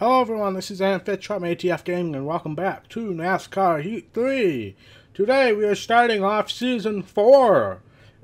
Hello everyone, this is Amphitrite from ATF Gaming and welcome back to NASCAR Heat 3. Today we are starting off Season 4.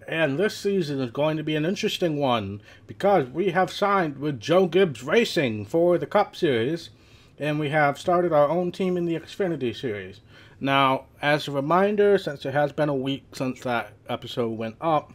And this season is going to be an interesting one because we have signed with Joe Gibbs Racing for the Cup Series and we have started our own team in the Xfinity Series. Now, as a reminder, since it has been a week since that episode went up,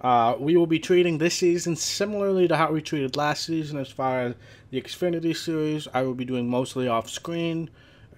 uh, we will be treating this season similarly to how we treated last season as far as the Xfinity Series. I will be doing mostly off screen,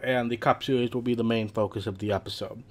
and the Cup Series will be the main focus of the episode.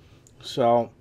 So,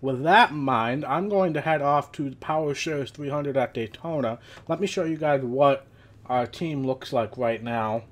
with that in mind, I'm going to head off to Power Shares 300 at Daytona. Let me show you guys what our team looks like right now.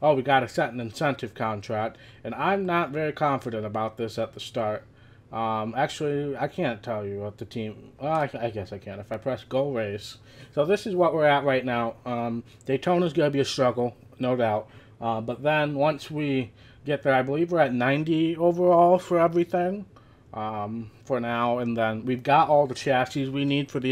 Oh, we got to set an incentive contract, and I'm not very confident about this at the start. Um, actually, I can't tell you what the team. Well, I, I, guess I can if I press go race. So this is what we're at right now. Um, Daytona's gonna be a struggle, no doubt. Uh, but then once we get there, I believe we're at 90 overall for everything. Um, for now, and then we've got all the chassis we need for the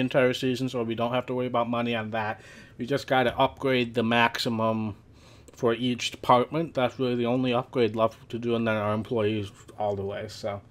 entire season, so we don't have to worry about money on that. We just got to upgrade the maximum for each department. That's really the only upgrade left to do, and then our employees all the way. So.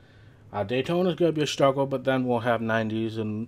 Uh, Daytona is going to be a struggle, but then we'll have 90s and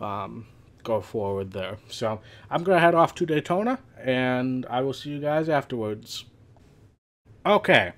um, go forward there. So I'm going to head off to Daytona, and I will see you guys afterwards. Okay,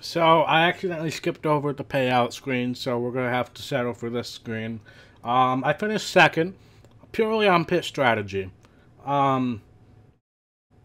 so I accidentally skipped over the payout screen, so we're going to have to settle for this screen. Um, I finished second, purely on pit strategy. Um,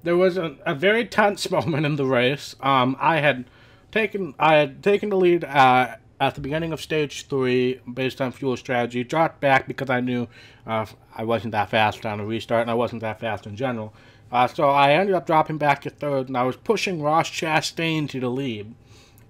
there was a, a very tense moment in the race. Um, I had taken I had taken the lead uh, at the beginning of stage three, based on fuel strategy, dropped back because I knew uh, I wasn't that fast on the restart and I wasn't that fast in general. Uh, so I ended up dropping back to third and I was pushing Ross Chastain to the lead.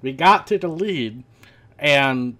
We got to the lead and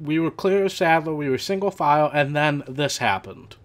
we were clear of Sadler, we were single file, and then this happened.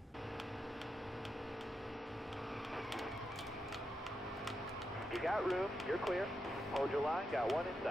You got room, you're clear. Hold your line, got one inside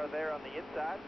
car there on the inside.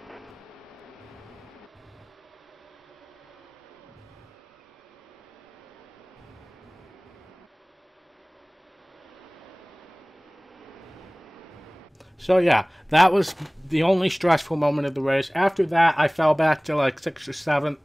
So yeah, that was the only stressful moment of the race. After that, I fell back to like sixth or seventh,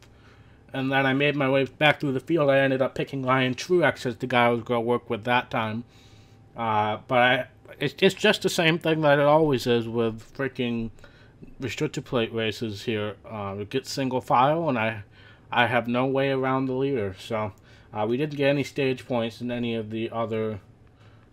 and then I made my way back through the field. I ended up picking Ryan Truex as the guy I was going to work with that time. Uh, but I it's, it's just the same thing that it always is with freaking restricted plate races here. Uh, it gets single file, and I I have no way around the leader. So uh, we didn't get any stage points in any of the other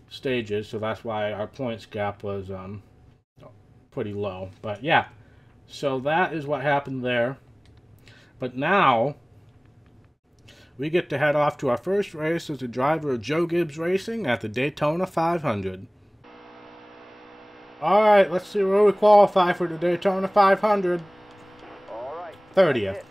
stages, so that's why our points gap was um, pretty low. But yeah, so that is what happened there. But now we get to head off to our first race as a driver of Joe Gibbs Racing at the Daytona 500. Alright, let's see where we qualify for the Daytona 500. Alright. 30th.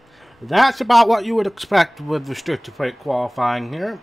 That's about what you would expect with restricted plate qualifying here.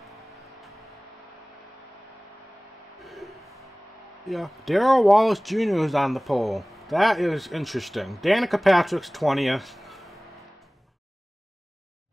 Yeah. Darrell Wallace Jr. is on the pole. That is interesting. Danica Patrick's 20th.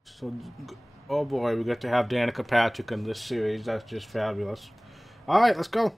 So, oh boy, we get to have Danica Patrick in this series. That's just fabulous. Alright, let's go.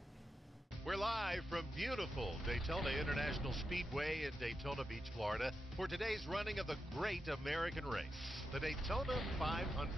Live from beautiful Daytona International Speedway in Daytona Beach, Florida, for today's running of the great American race, the Daytona 500.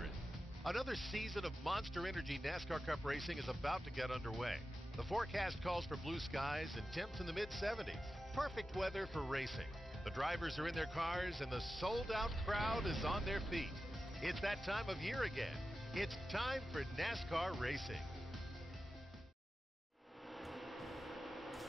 Another season of Monster Energy NASCAR Cup racing is about to get underway. The forecast calls for blue skies and temps in the mid-70s. Perfect weather for racing. The drivers are in their cars and the sold-out crowd is on their feet. It's that time of year again. It's time for NASCAR racing.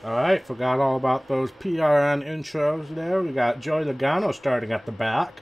Alright, forgot all about those PRN intros there. We got Joey Logano starting at the back.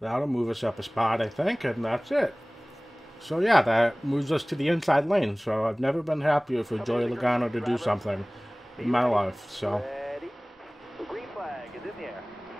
That'll move us up a spot, I think, and that's it. So yeah, that moves us to the inside lane. So I've never been happier for Joey Logano to do something in my life. So.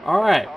Alright.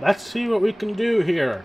Let's see what we can do here.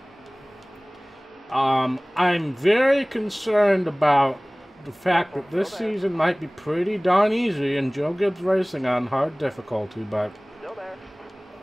Um, I'm very concerned about the fact that this season might be pretty darn easy and Joe Gibbs Racing on hard difficulty, but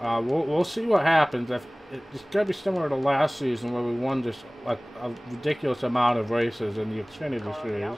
uh, we'll, we'll see what happens. If it's gonna be similar to last season where we won just like a ridiculous amount of races in the Xfinity Series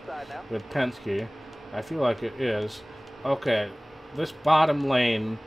with Penske. I feel like it is. Okay, this bottom lane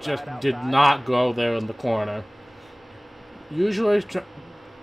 just did not go there in the corner. Usually,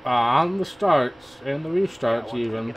uh, on the starts and the restarts, even.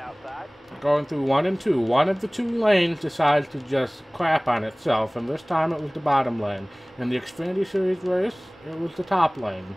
Going through one and two, one of the two lanes decides to just crap on itself, and this time it was the bottom lane. In the Xfinity Series race, it was the top lane.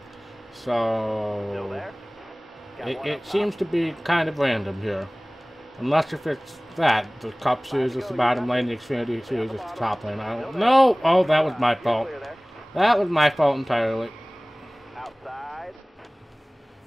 So. It, it seems to be kind of random here. Unless if it's that, the Cup Series is the bottom lane, the Xfinity Series is the top lane. I don't know. Oh, that was my fault. That was my fault entirely.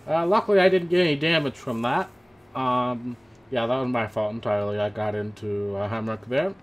Uh, luckily, I didn't get any damage from that. Um, yeah, that was my fault entirely. I got into uh, a hammock there.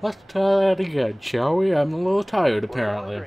Let's try that again, shall we? I'm a little tired, apparently.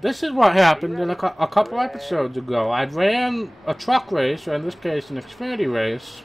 This is what happened in a, a couple episodes ago. I ran a truck race, or in this case, an Xfinity race,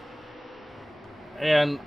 and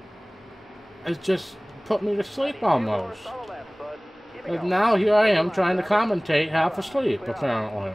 it just put me to sleep almost. subtle laps, bud. Keep it And now here I am trying to commentate half asleep, apparently.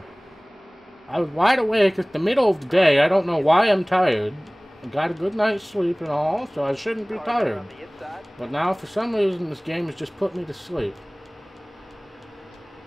I was wide awake. It's the middle of the day. I don't know why I'm tired. I got a good night's sleep and all, so I shouldn't be tired. on the inside. But now, for some reason, this game has just put me to sleep.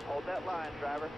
Hold that line, driver.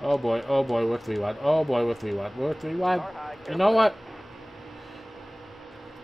Oh boy, oh boy, we're three wide. Oh boy, we're three wide. We're three wide. You know what?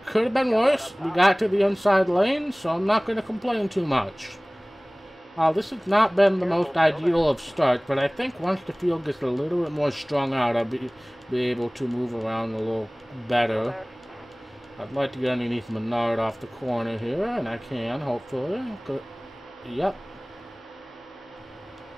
Could have been worse. We got to the inside lane, so I'm not going to complain too much. Uh, this has not been the most ideal of starts, but I think once the field gets a little bit more strung out, I'll be, be able to move around a little better. I'd like to get underneath Menard off the corner here, and I can, hopefully. Good. Yep.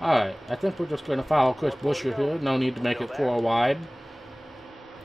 Alright, I think we're just going to follow Chris Buescher here. No need to make it four wide.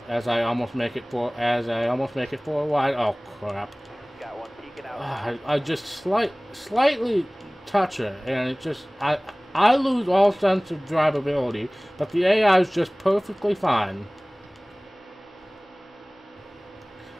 As I almost make it four, as I almost make it four wide. Oh, crap. Got one peeking out. Ah, I, I just slight, slightly touch it, and it just, I, I lose all sense of drivability, but the AI is just perfectly fine.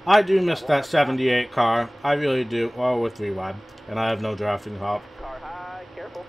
I do miss that 78 car. I really do. Oh, with three wide, and I have no drafting help. Car high. Careful.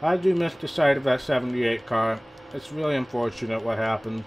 I do miss the sight of that 78 car. It's really unfortunate what happened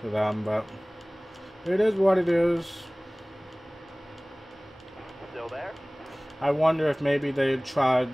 to them, but it is what it is. Still there. I wonder if maybe they had tried,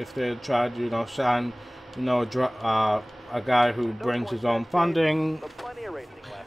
if they tried, you know, sign, you know, uh, a guy who brings his own funding.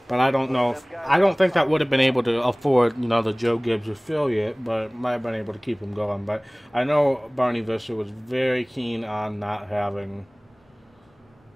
But I don't know if I don't think that would have been able to afford, you know, the Joe Gibbs affiliate, but might have been able to keep him going. But I know Barney Visser was very keen on not having,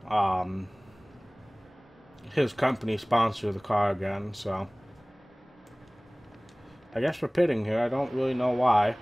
um, his company sponsor the car again. So I guess we're pitting here. I don't really know why.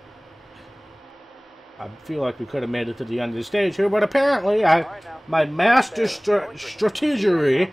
I feel like we could have made it to the end of the stage here, but apparently I, All right now. my master stra- strategery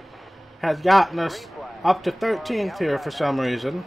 has gotten us up to Car on the 13th here for some reason.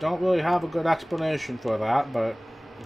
Don't really have a good explanation for that, but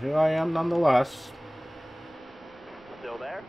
here I am nonetheless. Still there.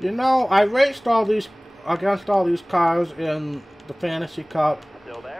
You know, I raced all these against all these cars in the Fantasy Cup.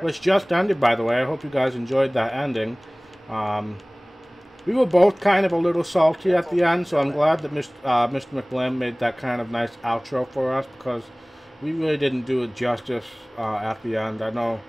Which just ended, by the way. I hope you guys enjoyed that ending. Um, we were both kind of a little salty at the end, so I'm glad that Mr. Uh, Mr. McBlim made that kind of nice outro for us because we really didn't do it justice uh, at the end. I know.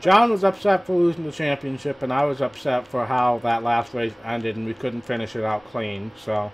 John was upset for losing the championship, and I was upset for how that last race ended, and we couldn't finish it out clean. So,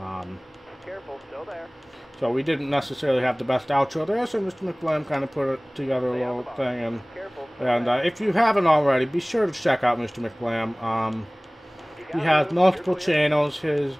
um, Careful. Still there. So we didn't necessarily have the best outro there. So Mr. McBlam kind of put it together a little thing, and and uh, if you haven't already, be sure to check out Mr. McBlam. Um, he has multiple channels. His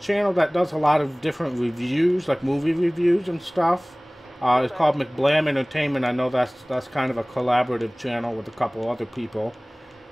channel that does a lot of different reviews, like movie reviews and stuff. Uh, it's called McBlam Entertainment. I know that's that's kind of a collaborative channel with a couple other people.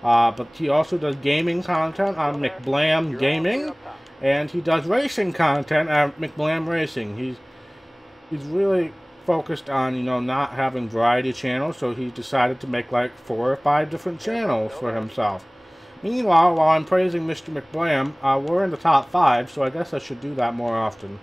Uh, but he also does gaming content on McBlam Gaming, clear up top. and he does racing content at McBlam Racing. He's he's really focused on you know not having variety channels, so he decided to make like four or five different channels for himself. Meanwhile, while I'm praising Mr. McBlam, uh, we're in the top five, so I guess I should do that more often.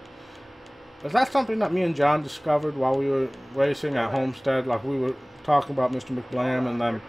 Is that something that me and John discovered while we were racing at Homestead? Like we were talking about Mr. McBlam, and then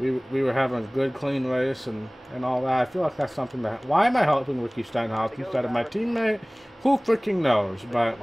we we were having a good, clean race and and all that. I feel like that's something that. Why am I helping Ricky Stenhouse instead of my teammate? Who freaking knows? But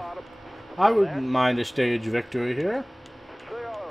I wouldn't mind a stage victory here.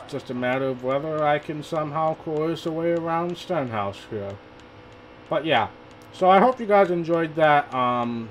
It's just a matter of whether I can somehow coerce a way around Stenhouse here. But yeah, so I hope you guys enjoyed that. Um,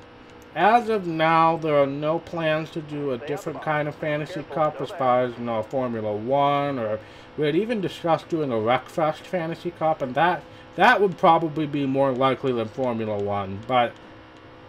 as of now, there are no plans to do a different kind of fantasy cup as far as you know Formula One, or we had even discussed doing a Wreckfest fantasy cup, and that that would probably be more likely than Formula One. But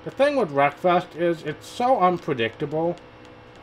the thing with Wreckfest is it's so unpredictable,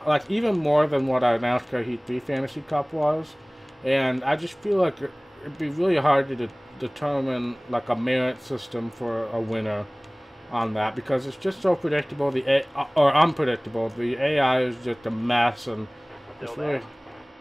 like even more than what our NASCAR Heat 3 Fantasy Cup was. And I just feel like it- it'd be really hard to de- determine like a merit system for a winner on that because it's just so predictable. The a- or unpredictable. The AI is just a mess, and it's really.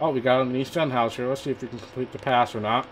Oh, we got an Stenhouse here. Let's see if we can complete the pass or not.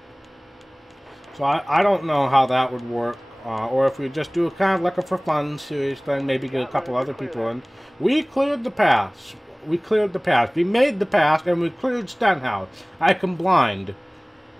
So I, I don't know how that would work, uh, or if we just do a kind of like a for fun series thing, maybe get a couple other people in. We cleared the pass. We cleared the pass. We made the pass, and we cleared Stenhouse. I can blind.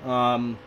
Um,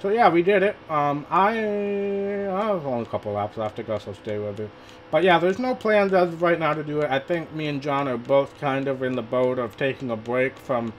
so yeah, we did it. Um, I, I have only a couple laps left to go, so stay with it. But yeah, there's no plans as of right now to do it. I think me and John are both kind of in the boat of taking a break from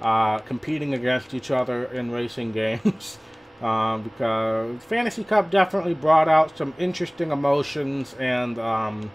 uh, competing against each other in racing games. um, because Fantasy Cup definitely brought out some interesting emotions and um,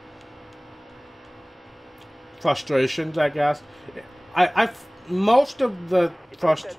frustrations, I guess. I, I most of the frust.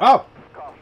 Oh,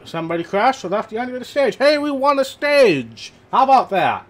Somebody crashed, so that's the end of the stage. Hey, we won a stage! How about that?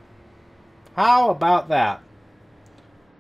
How about that?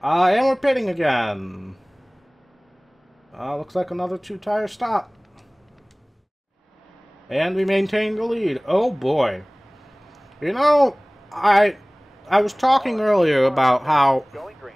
Uh, and we're pitting again. Uh, looks like another two-tire stop. And we maintain the lead. Oh boy. You know, I I was talking earlier about how Going green.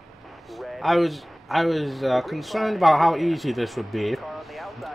Red. I was I was uh, concerned about how easy this would be.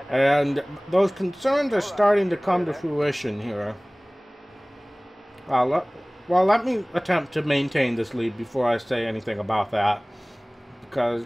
And those concerns are starting to come to fruition here. Uh, let, well, let me attempt to maintain this lead before I say anything about that. Because,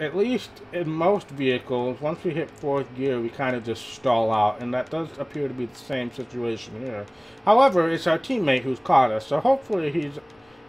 at least in most vehicles, once we hit fourth gear, we kind of just stall out. And that does appear to be the same situation here. However, it's our teammate who's caught us. So hopefully he's,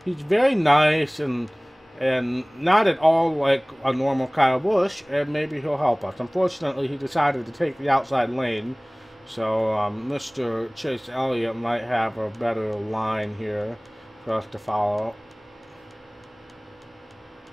he's very nice and and not at all like a normal Kyle Busch, and maybe he'll help us. Unfortunately, he decided to take the outside lane, so um, Mr. Chase Elliott might have a better line here for us to follow.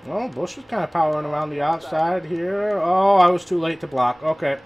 Oh, Busch is kind of powering around the outside here. Oh, I was too late to block. Okay.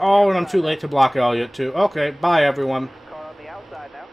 Oh, and I'm too late to block Elliott, too. Okay, bye, everyone. now. Car on the outside now.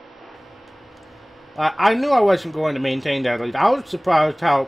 I, I knew I wasn't going to maintain that lead. I was surprised how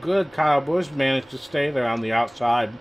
good Kyle Busch managed to stay there on the outside.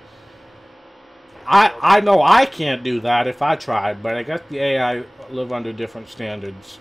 I I know I can't do that if I tried, but I guess the AI live under different standards.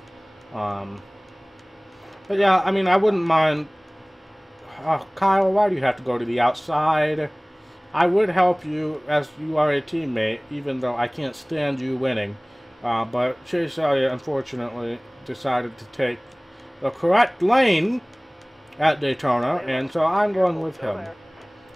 Um, but yeah, I mean, I wouldn't mind. Oh, Kyle, why do you have to go to the outside? I would help you as you are a teammate, even though I can't stand you winning. Uh, but Chase Elliott, unfortunately, decided to take the correct lane at Daytona, and so I'm going with him.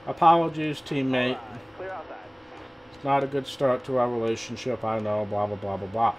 Apologies, teammate. It's not a good start to our relationship, I know, blah, blah, blah, blah, blah.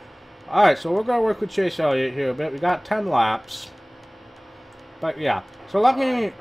Alright, so we're going to work with Chase Elliott here a bit. We got 10 laps. But yeah, so let me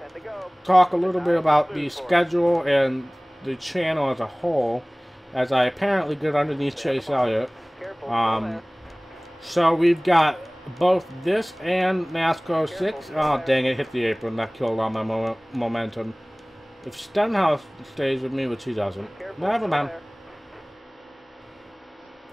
talk a little bit about the schedule and the channel as a whole, as I apparently get underneath Chase Elliott. Um, so we've got both this and NASCAR 6. Oh, dang it, hit the apron. That killed all my mo- momentum. If Stenhouse stays with me, which he doesn't, Careful. never mind.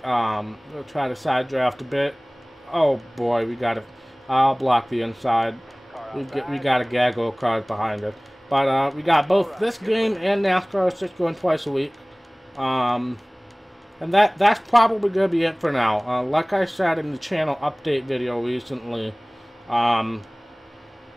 Um, we'll try to side draft a bit. Oh boy, we got to. I'll block the inside. We get we got a gaggle of cars behind us. But uh, we got both this game and NASCAR 6 going twice a week. Um, and that that's probably gonna be it for now. Uh, like I said in the channel update video recently, um,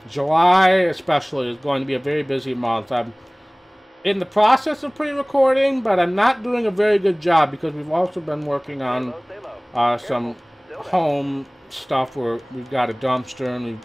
July especially is going to be a very busy month. I'm in the process of pre-recording, but I'm not doing a very good job because we've also been working on low, stay low. uh, some home stuff where we've got a dumpster and we,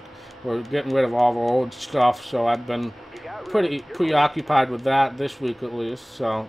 we're getting rid of all the old stuff. So I've been You got room. pretty preoccupied with that this week at least. So,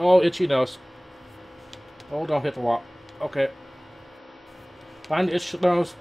oh, itchy nose. Oh, don't hit the wall. Okay. Find itch nose.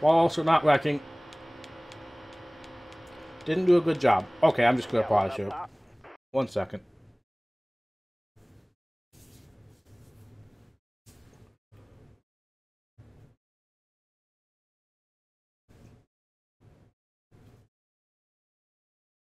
While also not wrecking. Didn't do a good job. Okay, I'm just gonna Got pause here. One second.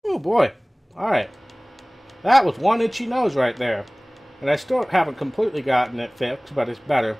Oh boy. Alright. That was one itchy nose right there. And I still haven't completely gotten it fixed, but it's better.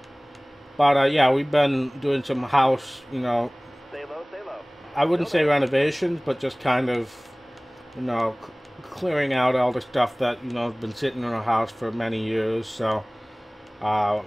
But uh, yeah, we've been doing some house, you know, Stay low, stay low. I wouldn't say renovations, but just kind of, you know, c- clearing out all the stuff that, you know, has been sitting in our house for many years. So, uh,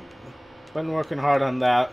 been working hard on that.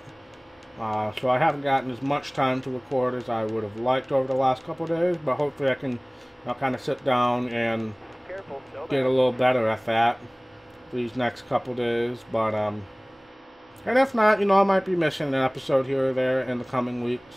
Uh, so I haven't gotten as much time to record as I would have liked over the last couple of days, but hopefully I can, you know, kind of sit down and Careful, get a little better at that these next couple days. But um, and if not, you know, I might be missing an episode here or there in the coming weeks.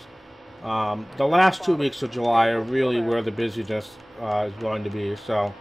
Um, the last two weeks of July are really where the busyness uh, is going to be. So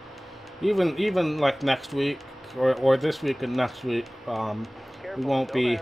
even even like next week or or this week and next week, um, Careful, won't be-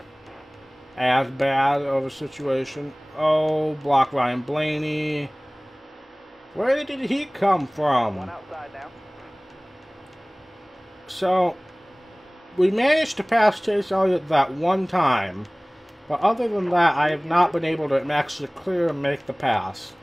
as bad of a situation. Oh, block Ryan Blaney. Where did he come from? One outside now. So, we managed to pass Chase Elliott that one time, but other than that, I have not been able to actually clear and make the pass.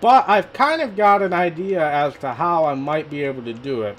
But I've kind of got an idea as to how I might be able to do it.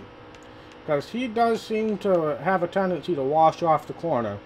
Because he does seem to have a tendency to wash off the corner.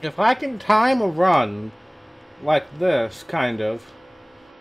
If I can time a run like this, kind of,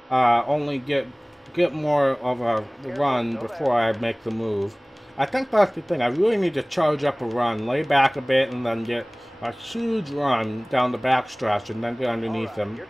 uh, only get get more of a run before I make the move. I think that's the thing. I really need to charge up a run, lay back a bit, and then get a huge run down the backstretch, and then get underneath All right, him.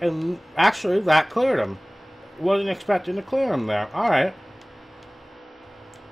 And actually, that cleared him. Wasn't expecting to clear him there. Alright.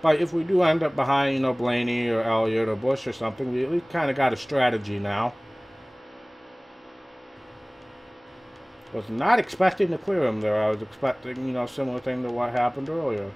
But if we do end up behind, you know, Blaney or Elliott or Busch or something, we at least kind of got a strategy now. Was not expecting to clear him there. I was expecting, you know, similar thing to what happened earlier.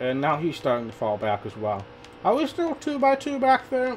And now he's starting to fall back as well. Are we still 2 by 2 back there?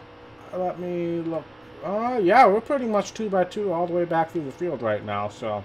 Let me look. Uh, yeah, we're pretty much 2 by 2 all the way back through the field right now, so...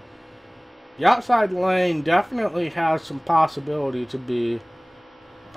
The outside lane definitely has some possibility to be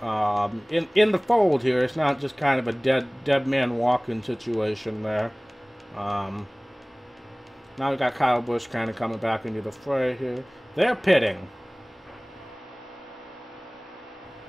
um, in in the fold here. It's not just kind of a dead dead man walking situation there. Um, now we got Kyle Busch kind of coming back into the fray here. They're pitting.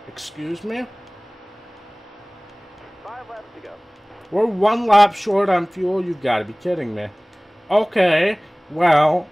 Excuse me? Five laps to go. We're one lap short on fuel? You've got to be kidding me. Okay, well,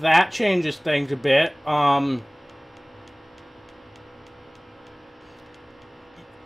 that changes things a bit. Um,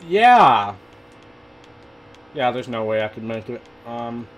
yeah. Yeah, there's no way I could make it. Um,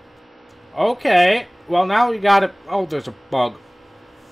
okay, well, now we got to... Oh, there's a bug.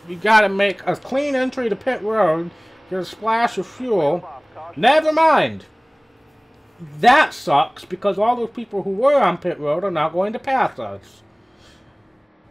We got to make a clean entry to pit road, get a splash of fuel. Never mind. That sucks because all those people who were on pit road are now going to pass us.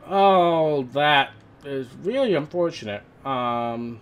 Oh, that is really unfortunate. Um,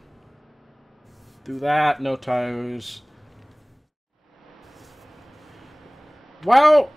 do that, no tires. Well,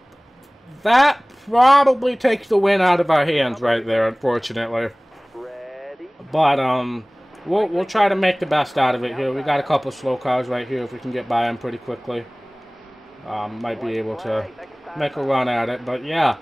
that probably takes the win out of our hands right there, unfortunately. But um, we'll we'll try to make the best out of it here. We got a couple slow cars right here. If we can get by them pretty quickly, um, might be able to make a run at it. But yeah,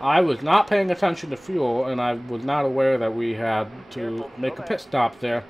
I was not paying attention to fuel, and I was not aware that we had to make a pit stop there.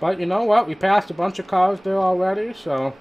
But you know what? We passed a bunch of cars there already, so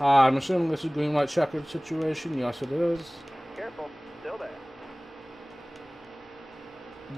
uh, I'm assuming this is green white checkered situation. Yes, it is. Careful. Still there.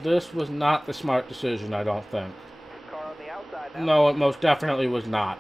This was not the smart decision, I don't think. Car on the outside now. No, it most definitely was not.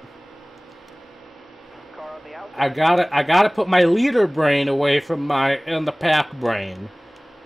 Car on the outside. I gotta I gotta put my leader brain away from my in the pack brain.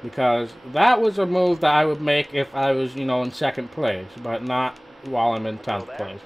Because that was a move that I would make if I was, you know, in second place, but not while I'm in tenth place.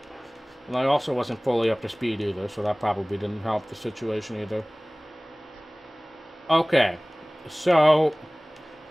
And I also wasn't fully up to speed either, so that probably didn't help the situation either. Okay. So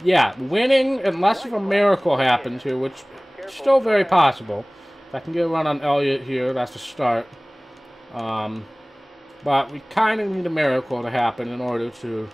yeah, winning unless if a miracle happens here, which Careful. Still very possible. If I can get a run on Elliott here, that's a start. Um, but we kind of need a miracle to happen in order to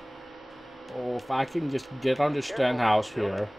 Oh, if I can just get under Stenhouse here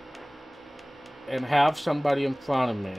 and have somebody in front of me.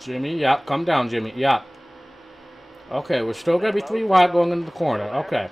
Jimmie, yeah, come down, Jimmie, yeah. Okay, we're still going to be three wide going into the corner. Okay.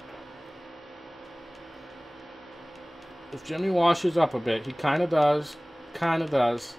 If Jimmie washes up a bit, he kind of does. Kind of does.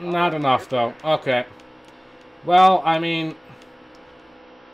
Not enough, though. Okay. Well, I mean,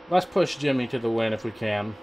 let's push Jimmie to the win if we can.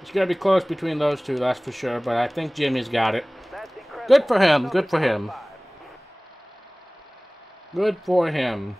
It's going to be close between those two, that's for sure, but I think Jimmie's got it. Good for him, good for him. Good for him.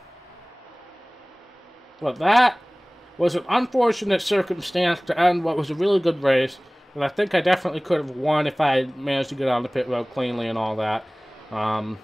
But that was an unfortunate circumstance to end what was a really good race. And I think I definitely could have won if I had managed to get on the pit road cleanly and all that. Um,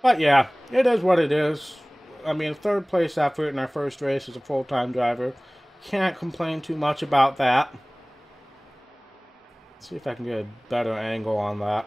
but yeah, it is what it is. I mean, third place effort in our first race as a full-time driver. Can't complain too much about that. Let's see if I can get a better angle on that.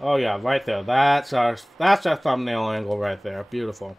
Oh yeah, right there. That's our that's our thumbnail angle right there. Beautiful.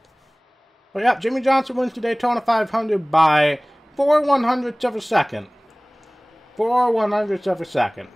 But yeah, Jimmie Johnson wins the Daytona 500 by 4 one hundredths of a second. 4 one hundredths of a second.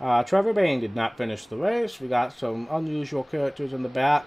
Uh, Trevor Bayne did not finish the race. We got some unusual characters in the back.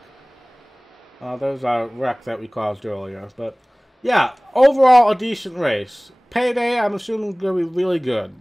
Uh, there's our wreck that we caused earlier. But yeah, overall a decent race. Payday, I'm assuming, going to be really good.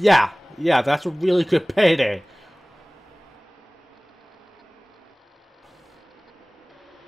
Yeah, yeah, that's a really good payday.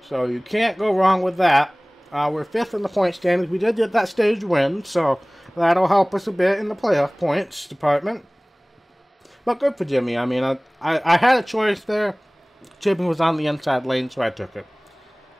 So you can't go wrong with that. Uh, we're fifth in the point standings. We did get that stage win, so that'll help us a bit in the playoff points department. But good for Jimmie. I mean, I, I, I had a choice there. Jimmie was on the inside lane, so I took it.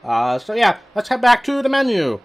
Uh, so yeah, let's head back to the menu.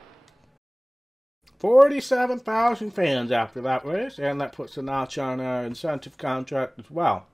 47,000 fans after that race, and that puts a notch on our incentive contract as well.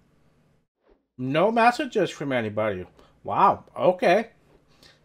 No messages from anybody. Wow, okay.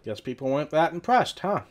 Guess people weren't that impressed, huh?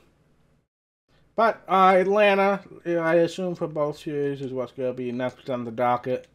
But uh, Atlanta, I assume for both series, is what's going to be next on the docket.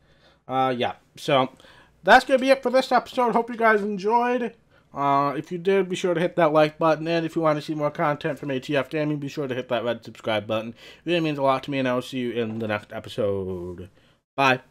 Uh, yeah, so that's going to be it for this episode. Hope you guys enjoyed. Uh, if you did, be sure to hit that like button. And if you want to see more content from ATF Gaming, be sure to hit that red subscribe button. It really means a lot to me, and I will see you in the next episode. Bye.